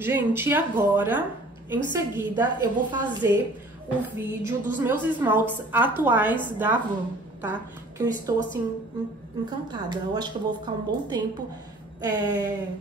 Gente, e agora, em seguida, eu vou fazer o vídeo dos meus esmaltes atuais da Avon, tá? Que eu estou, assim, encantada. Eu acho que eu vou ficar um bom tempo... É...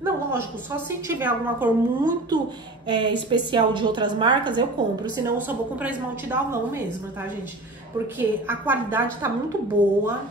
Não, lógico, só se tiver alguma cor muito é, especial de outras marcas, eu compro. Senão, eu só vou comprar esmalte da Avon mesmo, tá, gente? Porque a qualidade tá muito boa.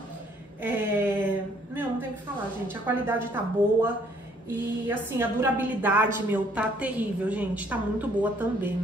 É... Meu, não tem o que falar, gente. A qualidade tá boa. E, assim, a durabilidade, meu, tá terrível, gente. Tá muito boa também.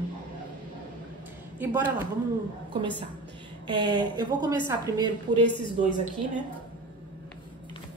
E bora lá, vamos começar. É, eu vou começar primeiro por esses dois aqui, né?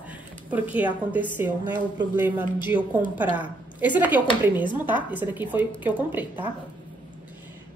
Porque aconteceu, né, o problema de eu comprar... Esse daqui eu comprei mesmo, tá? Esse daqui foi o que eu comprei, tá?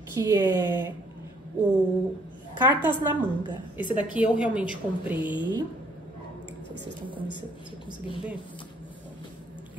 Que é o Cartas na Manga. Esse daqui eu realmente comprei. Não sei se vocês estão conseguindo ver.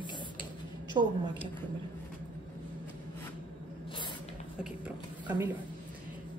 Deixa eu arrumar aqui a câmera. Aqui, pronto, ficar melhor.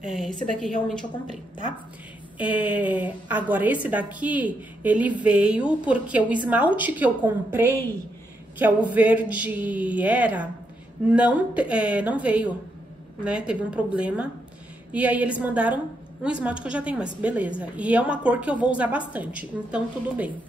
É, esse daqui realmente eu comprei, tá? É, agora, esse daqui, ele veio porque o esmalte que eu comprei, que é o verde era, não, é, não veio, né? Teve um problema. E aí, eles mandaram um esmalte que eu já tenho, mas beleza. E é uma cor que eu vou usar bastante, então tudo bem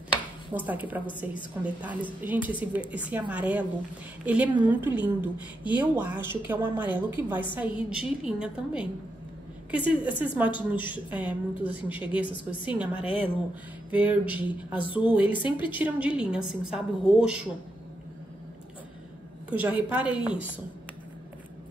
mostrar aqui pra vocês com detalhes. Gente, esse, esse amarelo, ele é muito lindo. E eu acho que é um amarelo que vai sair de linha também. Porque esses, esses esmaltes muito, é, muito assim, cheguei, essas coisas assim, amarelo, verde, azul, eles sempre tiram de linha, assim, sabe? Roxo. Que eu já reparei isso.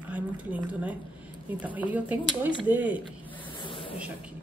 Ai, muito lindo, né? Então, aí eu tenho dois dele. Vou deixar aqui.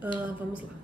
Ah, vamos lá.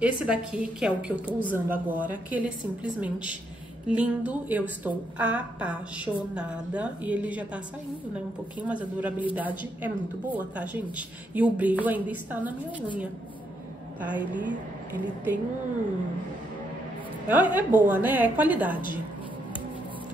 Esse daqui, que é o que eu tô usando agora, que ele é simplesmente lindo, eu estou apaixonada e ele já tá saindo, né, um pouquinho, mas a durabilidade é muito boa, tá, gente? E o brilho ainda está na minha unha, tá? Ele, ele tem um... É, é boa, né? É qualidade.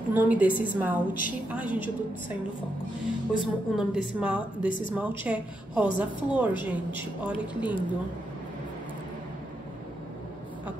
O nome desse esmalte... Ai, gente, eu tô saindo do foco. O, o nome desse, desse esmalte é Rosa Flor, gente. Olha que lindo.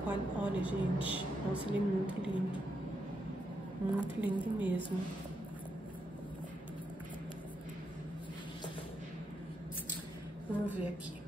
Olha, gente. Nossa, ele é muito lindo. Muito lindo mesmo. Vamos ver aqui.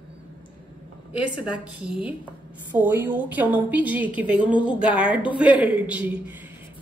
Esse daqui foi o que eu não pedi, que veio no lugar do verde.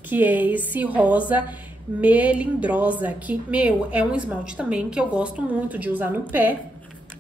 Que é esse rosa melindrosa, que, meu, é um esmalte também que eu gosto muito de usar no pé.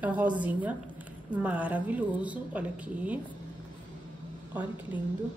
É um rosinha maravilhoso. Olha aqui. Olha que lindo.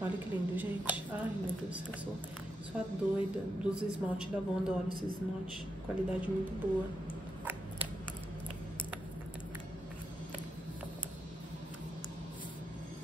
Olha que lindo, gente. Ai, meu Deus, eu sou, sou a doida dos esmaltes da Avon. Adoro esses esmaltes. Qualidade muito boa.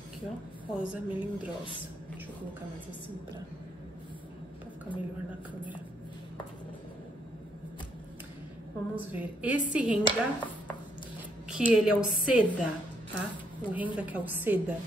Aqui, ó. Rosa melindrosa. Deixa eu colocar mais assim pra, pra ficar melhor na câmera. Vamos ver. Esse renda, que ele é o seda, tá? O renda, que é o seda.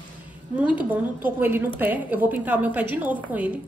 Muito bom, tô com ele no pé. Eu vou pintar o meu pé de novo com ele.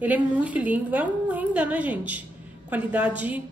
Ele é muito lindo. É um renda, né, gente? Qualidade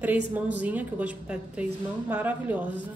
três mãozinha, que eu gosto de pintar de três mãos. Maravilhosa,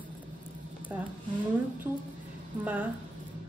tá? Muito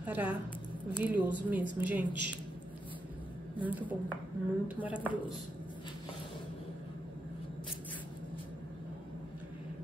maravilhoso mesmo, gente. Muito bom, muito maravilhoso.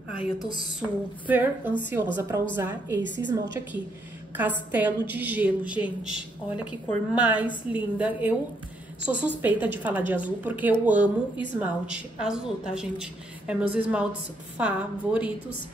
Ai, eu tô super ansiosa pra usar esse esmalte aqui. Castelo de Gelo, gente. Olha que cor mais linda. Eu sou suspeita de falar de azul porque eu amo esmalte azul, tá, gente? É meus esmaltes favoritos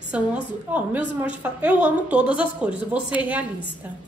são azul. Ó, meus esmaltes eu amo todas as cores, eu vou ser realista.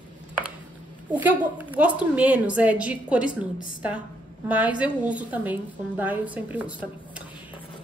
O que eu gosto menos é de cores nudes, tá? Mas eu uso também, quando dá eu sempre uso também.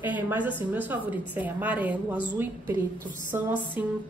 É, mas assim, meus favoritos é amarelo, azul e preto. São assim,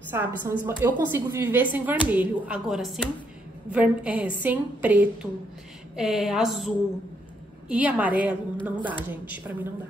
sabe? São Eu consigo viver sem vermelho, agora sem, ver... é, sem preto, é, azul e amarelo, não dá, gente. Pra mim não dá.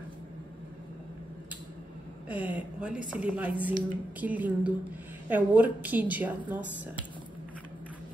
É, olha esse lilazinho, que lindo. É o orquídea, nossa.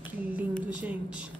Que lindo, gente.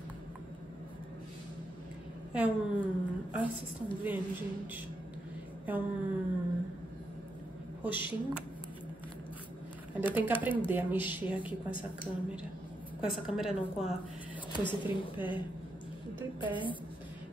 É um... Ai, vocês estão vendo, gente? É um roxinho. Ainda tem que aprender a mexer aqui com essa câmera. Com essa câmera não, com, a, com esse tripé. tripé.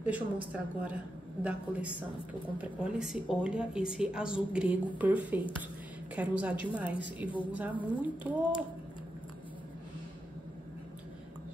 Deixa eu mostrar agora da coleção que eu comprei. Olha esse, olha esse azul grego perfeito. Quero usar demais e vou usar muito.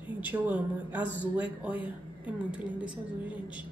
Gente, eu amo. Azul é, olha, é muito lindo esse azul, gente.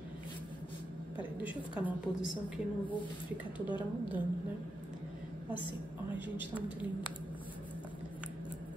Peraí, deixa eu ficar numa posição que não vou ficar toda hora mudando, né? Assim, ai, gente, tá muito lindo.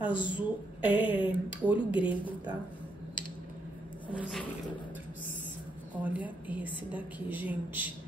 Azul, é olho grego, tá? Vamos ver outros. Olha esse daqui, gente.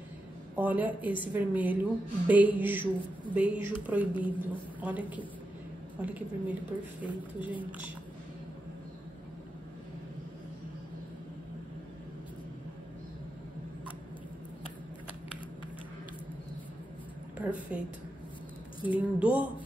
Olha esse vermelho, beijo, beijo proibido. Olha que, olha que vermelho perfeito, gente. Perfeito. Lindo.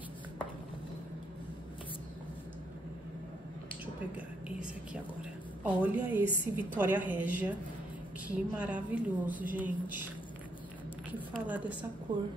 Deixa eu esse aqui agora. Olha esse Vitória Régia. Que maravilhoso, gente. O que falar dessa cor?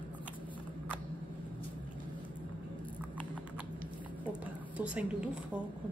Opa, tô saindo do foco.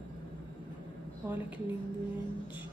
Olha que lindo, gente.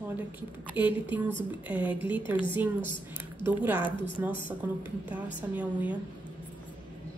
Olha que... Ele tem uns é, glitterzinhos dourados. Nossa, quando eu pintar essa minha unha...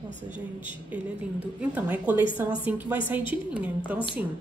Nossa, gente, ele é lindo. Então, é coleção assim que vai sair de linha. Então, assim...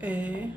É...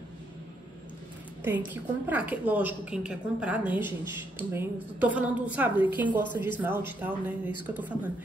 Tem que comprar. Que, lógico, quem quer comprar, né, gente? Também... Tô falando, sabe, quem gosta de esmalte e tal, né? É isso que eu tô falando.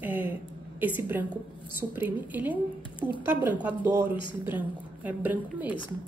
É... Esse branco Supreme, ele é um puta branco. Adoro esse branco. É branco mesmo.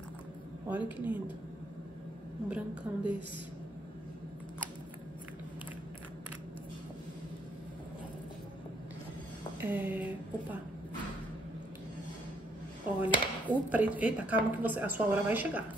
Olha que lindo. Um brancão desse. É, opa. Olha, o preto... Eita, calma que você, a sua hora vai chegar.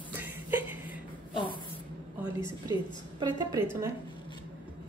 Ó, olha esse preto. Preto é preto, né?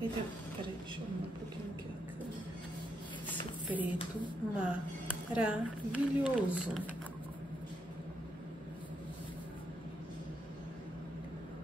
Eita, peraí, deixa eu arrumar um pouquinho aqui. Esse preto maravilhoso.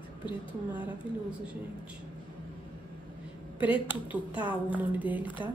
Esse preto maravilhoso, gente. Preto Total, o nome dele, tá?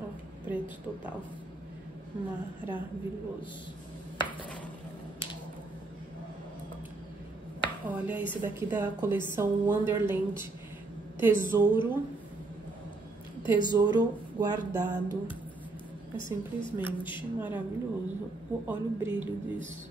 Ó, preto total. Maravilhoso. Olha esse daqui da coleção Wonderland. Tesouro. Tesouro guardado. É simplesmente maravilhoso. Olha o brilho disso.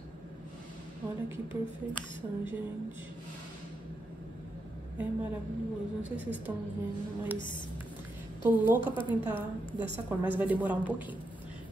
Olha que perfeição, gente. É maravilhoso. Não sei se vocês estão vendo, mas Tô louca pra pintar dessa cor, mas vai demorar um pouquinho.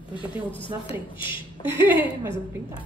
Porque tem outros na frente. mas eu vou pintar.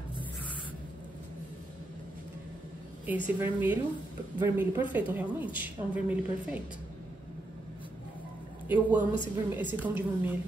Esse vermelho, vermelho perfeito, realmente. É um vermelho perfeito. Eu amo esse, vermelho, esse tom de vermelho.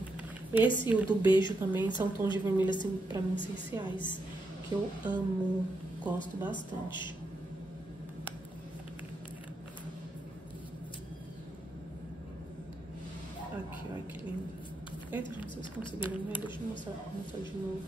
Esse e o do beijo também são tons de vermelho, assim, pra mim, essenciais. Que eu amo, gosto bastante. Aqui, olha que lindo. Eita, vocês conseguiram ver? Deixa eu mostrar, mostrar de novo.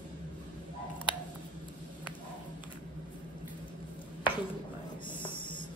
Deixa eu ver mais.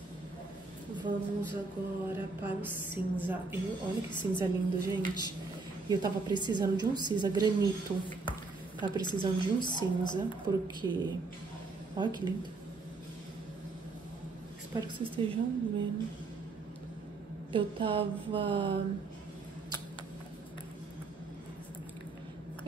Vamos agora para o cinza. Eu, olha que cinza lindo, gente. E eu tava precisando de um cinza granito. Tava precisando de um cinza, porque... Olha que lindo. Espero que vocês estejam vendo. Eu tava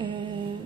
É...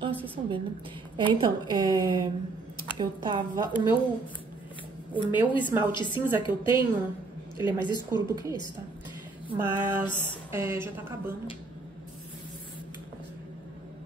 Ah, vocês estão vendo, né? É, então, é... eu tava... O meu, o meu esmalte cinza que eu tenho, ele é mais escuro do que esse, tá? Mas é, já tá acabando.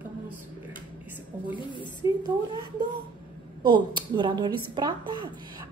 Vamos ver. Esse, olha esse dourado. Oh, dourado, olha esse prata.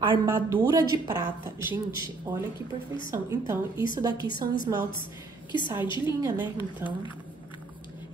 Armadura de prata. Gente, olha que perfeição. Então, isso daqui são esmaltes que saem de linha, né? Então,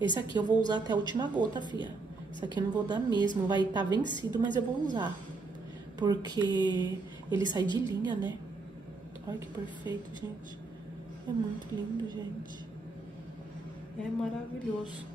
esse aqui eu vou usar até a última gota, fia. Esse aqui eu não vou dar mesmo, vai estar tá vencido, mas eu vou usar. Porque ele sai de linha, né? Olha que perfeito, gente. É muito lindo, gente. É maravilhoso.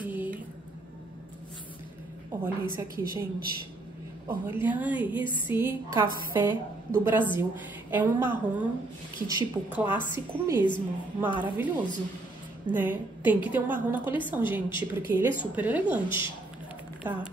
E olha esse aqui, gente. Olha esse café do Brasil. É um marrom que, tipo, clássico mesmo, maravilhoso, né? Tem que ter um marrom na coleção, gente, porque ele é super elegante, tá?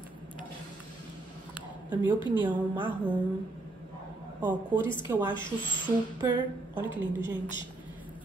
Na minha opinião, marrom, ó, cores que eu acho super... Olha que lindo, gente.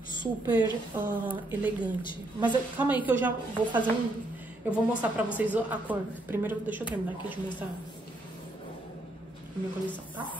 Super uh, elegante. Mas calma aí que eu já vou fazer um... Eu vou mostrar pra vocês a cor. Primeiro, deixa eu terminar aqui de mostrar a minha coleção, tá?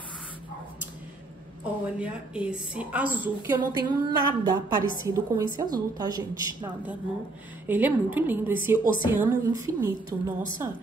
Olha esse azul, que eu não tenho nada parecido com esse azul, tá, gente? Nada. Não... Ele é muito lindo, esse oceano infinito. Nossa,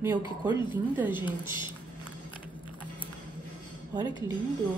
meu, que cor linda, gente. Olha que lindo.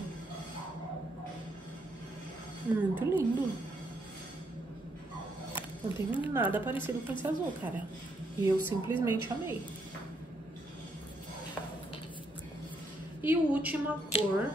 Muito lindo. Não tenho nada parecido com esse azul, cara. E eu simplesmente amei. E última cor.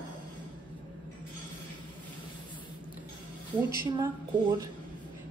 Última cor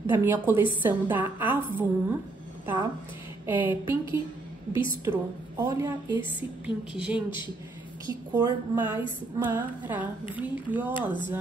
da minha coleção da Avon, tá? É Pink Bistrô. Olha esse pink, gente. Que cor mais maravilhosa.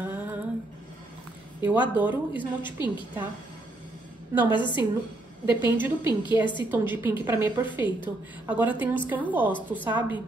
Eu adoro Smooth Pink, tá? Não, mas assim, depende do pink. Esse tom de pink pra mim é perfeito. Agora tem uns que eu não gosto, sabe?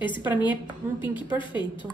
Esse pra mim é um pink perfeito.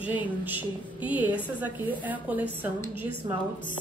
Gente, e essas aqui é a coleção de esmaltes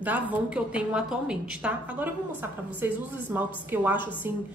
da Avon que eu tenho atualmente, tá? Agora eu vou mostrar pra vocês os esmaltes que eu acho, assim,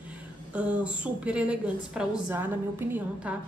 super elegantes pra usar, na minha opinião, tá?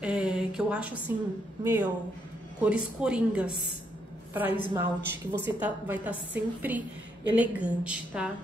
É, que eu acho, assim, meu, cores coringas pra esmalte, que você tá, vai estar tá sempre elegante, tá?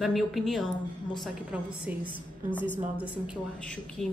na minha opinião, vou mostrar aqui pra vocês uns esmaltes assim que eu acho que,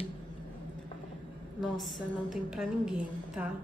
nossa, não tem pra ninguém, tá?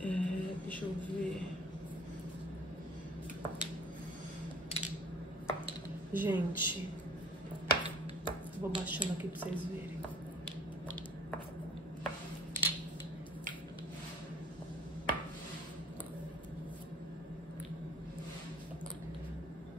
É, deixa eu ver. Gente, vou baixando aqui pra vocês verem.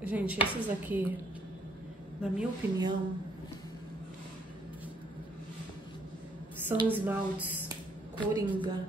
Gente, esses aqui, na minha opinião, são esmaltes coringa.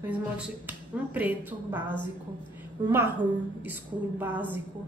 São esmaltes, um preto básico, um marrom escuro básico,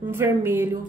um vermelho,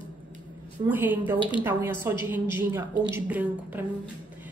um renda, ou pintar unha só de rendinha ou de branco, pra mim,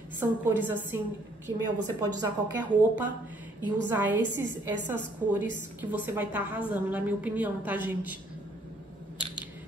são cores assim que, meu, você pode usar qualquer roupa e usar esses, essas cores que você vai estar tá arrasando, na minha opinião, tá, gente?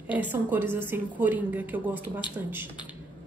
É, são cores assim, coringa, que eu gosto bastante,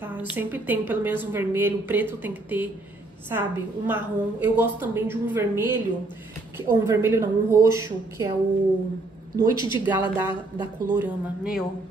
tá? Eu sempre tenho pelo menos um vermelho, o preto tem que ter, sabe? Um marrom. Eu gosto também de um vermelho, que, ou um vermelho não, um roxo, que é o Noite de Gala da, da Colorama, meu.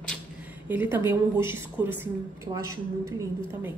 Ele também é um roxo escuro, assim, que eu acho muito lindo também.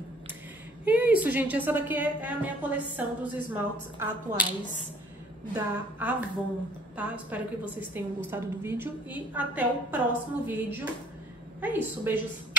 E é isso, gente. Essa daqui é, é a minha coleção dos esmaltes atuais da Avon, tá? Espero que vocês tenham gostado do vídeo e até o próximo vídeo. É isso, beijos!